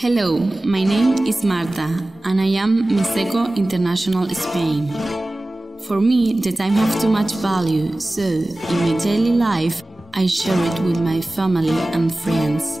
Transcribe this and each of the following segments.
Hello, my name is Marta and I am Miss Eco International Spain. For me, the time has too much value, so in my daily life, I share it with my family and friends.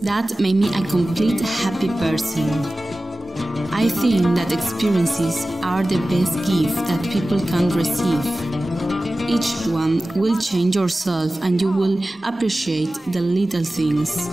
That made me a complete happy person. I think that experiences are the best gift that people can receive. Each one will change yourself and you will appreciate the little things.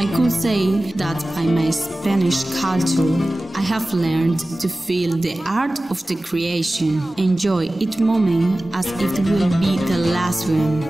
I could say that by my Spanish culture, I have learned to feel the art of the creation, enjoy each moment as if it will be the last one.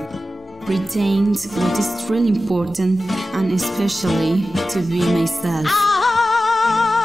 Retain what is really important and especially to be myself. Ay,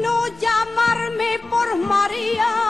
no llamarme por María.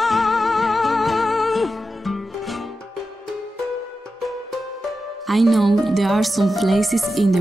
I know there are some places in the